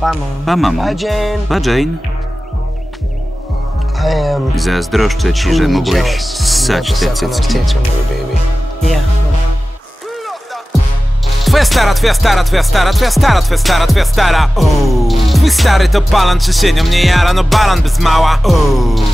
Pa, mom. Pa, mamo. Bye, Jane. Pa, Jane. I am Zazdroszczę ci, że mogłeś ssać You te cycki. Yeah. Twoja stara, twoja stara, twoja stara, twoja stara, twoja stara, twoja stara Twój stary to palan, czy się nią nie jara, no balan bez mała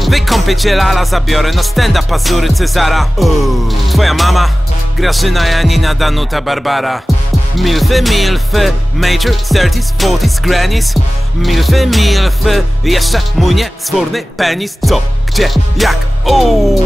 Wykąpię cię lala, zabiorę na stenda pazury Cezara Twoja mama, Grażyna, Janina, Danuta, Barbara Milfy, milfy, major, 30s, 40s, grannies. Milfy, milfy, jeszcze mój niesforny penis. Co, gdzie, jak, ooo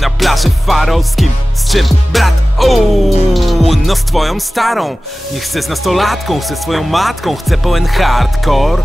Na plaży farolskim, z czym brat, ooo No z twoją starą, nie chcę z nastolatką Chcę swoją matką, chcę pełen hardcore.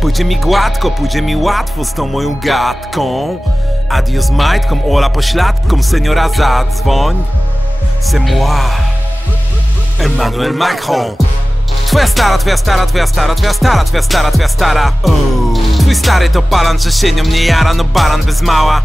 Pójdzie mi gładko, pójdzie mi łatwo z tą moją gadką. Adios majtką, ola pośladką, seniora zadzwoń. C'est moi Emmanuel Macron. Twoja stara, twoja stara, twoja stara, twoja stara, twoja stara, twoja stara. Twój stary to palan, że się nią nie jara, no baran bez mała.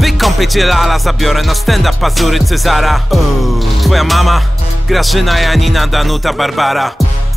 Wykąpię cię lala, zabiorę na stand-up pazury Cezara. Twoja mama, Grażyna, Janina, Danuta, Barbara.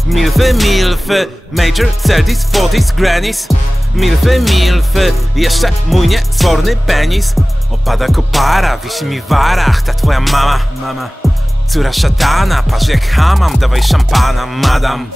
Milfy, milfy, major, 30s, 40s, grannies Milfy, milfy, jeszcze mój niesforny penis. Opada kopara, wisi mi w warach, ta twoja mama. Mama Córa szatana, patrz jak hamam, dawaj szampana, madam.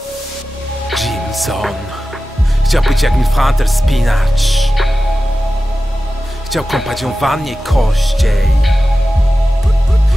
Jimson Chciał być jak mi Hunter spinacz. Chciał kąpać ją w wannie kościej.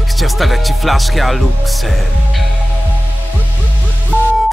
Chciał stawiać ci flaszkę alukser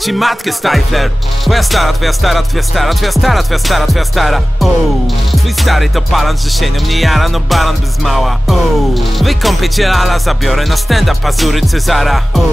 Ci matkę Stifler. Twoja stara, twoja stara, twoja stara, twoja stara, twoja stara, twoja stara. Oh Twój stary to palan, że się nią nie jara, no balan bez mała. Oh. Wykąpię cię lala, zabiorę na stand-up pazury Cezara. Oh.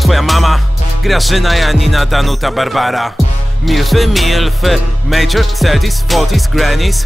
Twoja mama, Grażyna, Janina, Danuta, Barbara. Milfy, milfy, major, 30s, 40s, grannies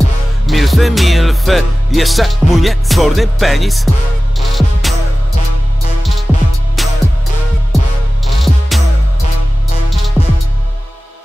Milfy, milfy, jeszcze mój niesforny penis.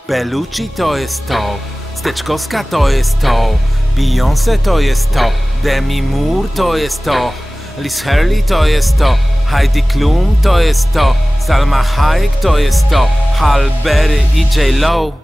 Bellucci to jest to, Steczkowska to jest to, Beyoncé to jest to, Demi Moore to jest to, Liz Hurley to jest to, Heidi Klum to jest to, Salma Hayek to jest to, Hal Berry i J. Lo